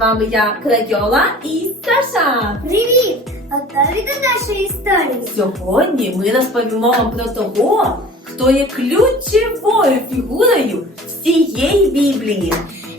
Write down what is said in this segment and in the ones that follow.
вами я Крадьола і Саша. Привіт! Готові до нашої історії? Сьогодні ми розповімо вам про того, хто є ключовою фігурою всієї Біблії.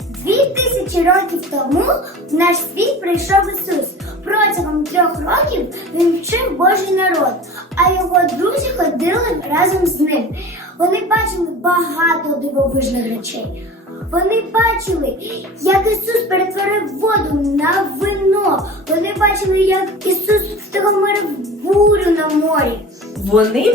Дві тисячі років тому в наш світ прийшов Ісус. Протягом трьох років він вчив Божий народ, а його друзі ходили разом з ним. Вони бачили багато дивовижних речей. Вони бачили, як Ісус перетворив воду на вино. Вони бачили, як Ісус втомив бурю на морі. Вони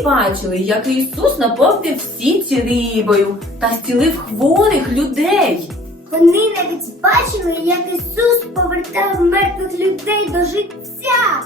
бачили, як Ісус наповнив всі рибою та зцілив хворих людей. Вони навіть бачили, як Ісус повертав мертвих людей до життя.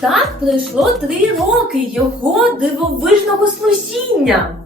Так пройшло три роки його дивовижного служіння.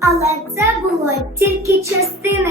Але це було тільки частина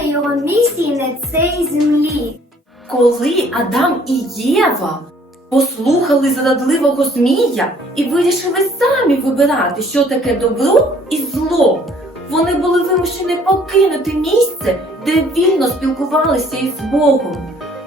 цій землі. Коли Адам і Єва послухали зрадливого змія і вирішили самі вибирати, що таке добро і зло, вони були вимушені покинути місце, де вільно спілкувалися із Богом.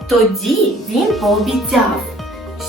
Тоді він пообіцяв,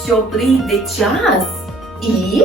що прийде час і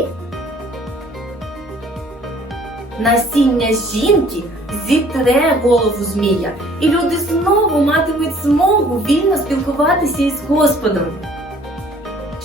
насіння жінки зітре голову змія, і люди знову матимуть змогу вільно спілкуватися із Господом.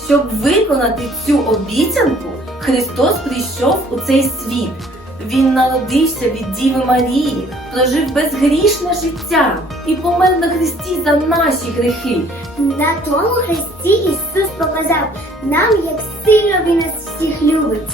Щоб виконати цю обіцянку, Христос прийшов у цей світ. Він народився від Діви Марії, прожив безгрішне життя і помер на Христі за наші грехи. На тому хресті Ісус показав нам, як сильно Він нас всіх любить.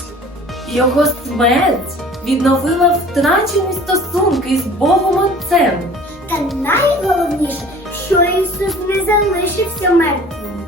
Його смерть відновила втрачені стосунки з Богом Отцем. Та найголовніше, що Ісус не залишився мертвим.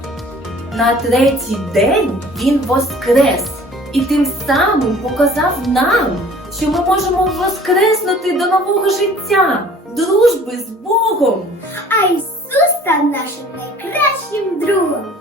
На третій день він воскрес і тим самим показав нам, що ми можемо воскреснути до нового життя, дружби з Богом. А Ісус став нашим найкращим другом.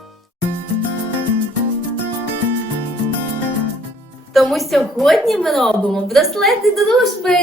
Тому сьогодні ми робимо браслети дружби.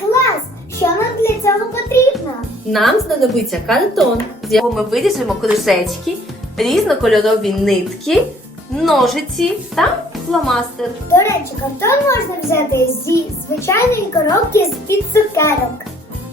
Клас! Що нам для цього потрібно? Нам знадобиться картон, з якого ми виріжемо кришечки, різнокольорові нитки, ножиці та фломастер. До речі, картон можна взяти зі звичайної коробки з під цукерок.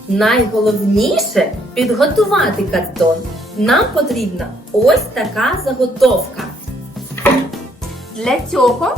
Найголовніше підготувати картон. Нам потрібна ось така заготовка. Для цього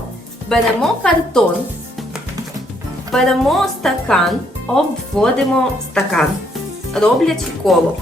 беремо картон, беремо стакан, обводимо стакан, роблячи коло.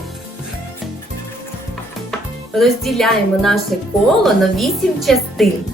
Розділяємо наше коло на 8 частин.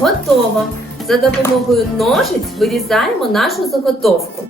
Готово. За допомогою ножиць вирізаємо нашу заготовку.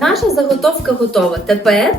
Наша заготовка готова. Тепер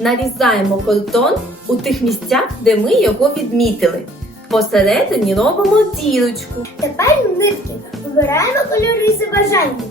нарізаємо картон у тих місцях, де ми його відмітили. Посередині робимо дірочку. Тепер нитки вибираємо кольори за бажанням.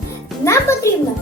Нам потрібно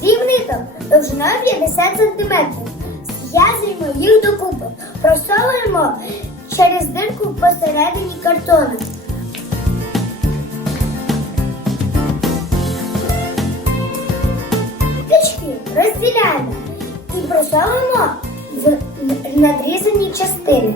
7 ниток довжиною 50 см. Зв'язуємо їх докупи, просовуємо через дирку посередині картону. Ниточки розділяємо і просовуємо в надрізані частини.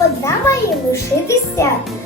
Одна має лишитися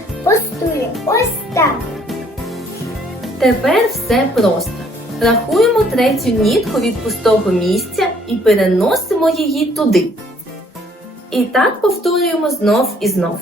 Тепер все просто. Рахуємо третю нітку від пустого місця і переносимо її туди. І так повторюємо знов і знов.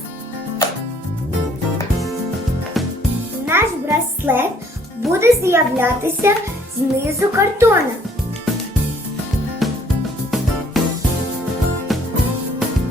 Наш браслет буде з'являтися знизу картона.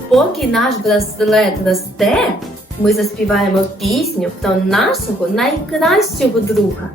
Поки наш браслет росте, ми заспіваємо пісню до нашого найкращого друга.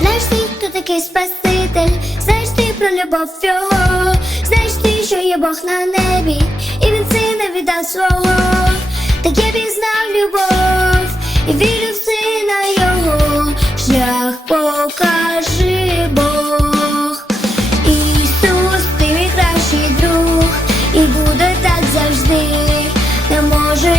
Знаєш ти, хто такий спаситель, знаєш ти про любов його, знаєш ти, що є Бог на небі, і він сина віддав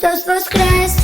Христос воскрес,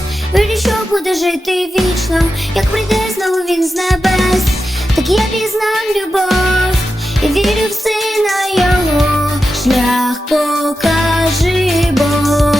що буде жити вічно, як прийде знову Він з небес, так я пізнав любов і вірю в сина Його, шлях покажи Бог.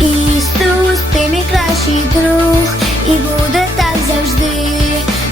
Ісус, ти мій кращий друг, і буде так завжди,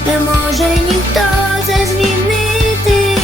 не може ніхто це змінити.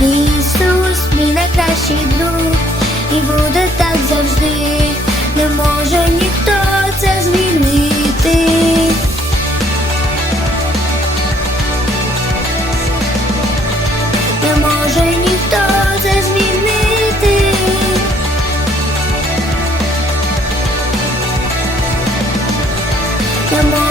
Ісус, мій найкращий друг, і буде так завжди,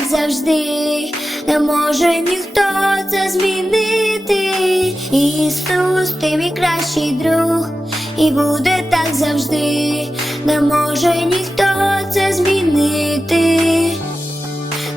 так завжди. Не може ніхто це змінити. Ісус, ти мій кращий друг, і буде так завжди. Не може ніхто це змінити.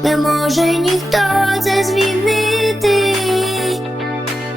Не може ніхто це змінити.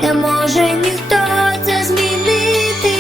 Не може ніхто це змінити.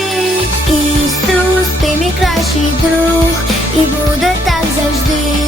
Ісус, ти мій кращий друг, і буде так завжди.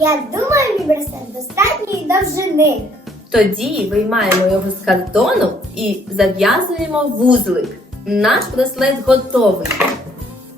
Я думаю, він університет достатньої довжини. Тоді виймаємо його з картону і зав'язуємо вузлик. Наш браслет готовий.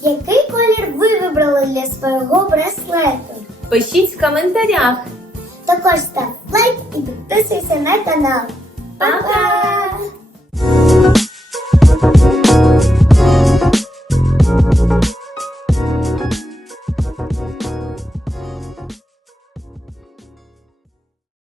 Який колір ви вибрали для свого браслету? Пишіть в коментарях. Також став лайк і підписуйся на канал. Па-па!